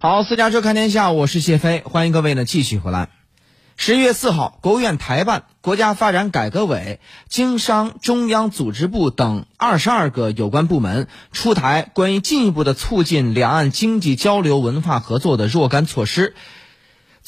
好，私家车看天下，我是谢飞，欢迎各位呢继续回来。十一月四号，国务院台办、国家发展改革委、经商中央组织部等二十二个有关部门出台关于进一步的促进两岸经济交流、文化合作的若干措施。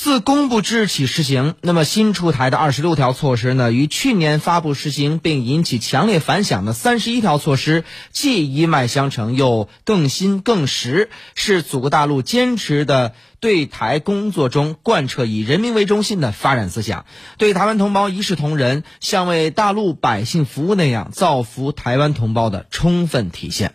自公布之日起施行。那么新出台的二十六条措施呢，与去年发布实行并引起强烈反响的三十一条措施，既一脉相承，又更新更实，是祖国大陆坚持的对台工作中贯彻以人民为中心的发展思想，对台湾同胞一视同仁，像为大陆百姓服务那样造福台湾同胞的充分体现。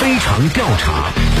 非常调查。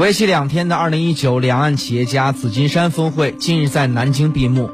为期两天的二零一九两岸企业家紫金山峰会近日在南京闭幕。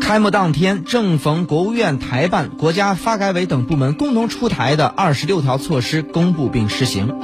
开幕当天正逢国务院台办、国家发改委等部门共同出台的二十六条措施公布并实行。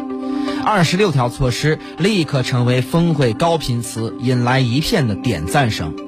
二十六条措施立刻成为峰会高频词，引来一片的点赞声。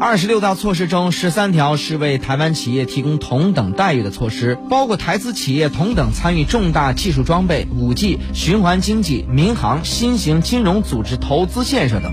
二十六条措施中，十三条是为台湾企业提供同等待遇的措施，包括台资企业同等参与重大技术装备、五 G、循环经济、民航、新型金融组织投资建设等。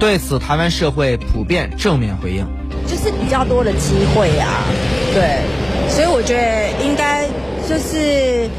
对此，台湾社会普遍正面回应，就是比较多的机会呀，对，所以我觉得应该就是。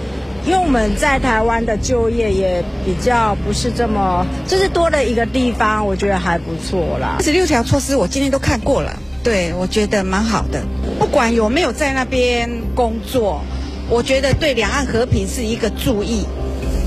因为我们在台湾的就业也比较不是这么，就是多了一个地方，我觉得还不错啦。十六条措施我今天都看过了，对我觉得蛮好的。不管有没有在那边工作，我觉得对两岸和平是一个注意。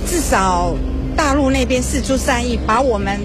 至少大陆那边四出善意，把我们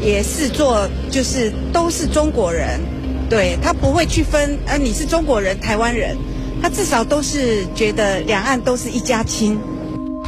也视作就是都是中国人，对他不会去分，呃，你是中国人、台湾人，他至少都是觉得两岸都是一家亲。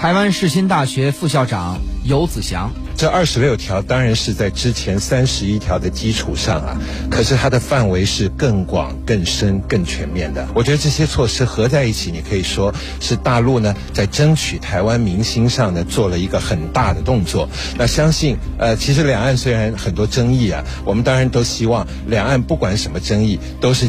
台湾世新大学副校长游子祥。这二十六条当然是在之前三十一条的基础上啊，可是它的范围是更广、更深、更全面的。我觉得这些措施合在一起，你可以说是大陆呢在争取台湾民心上呢做了一个很大的动作。那相信呃，其实两岸虽然很多争议啊，我们当然都希望两岸不管什么争议，都是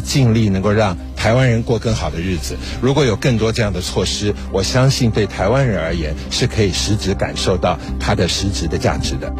尽力能够让台湾人过更好的日子。如果有更多这样的措施，我相信对台湾人而言是可以实质感受到它的实质的价值。的。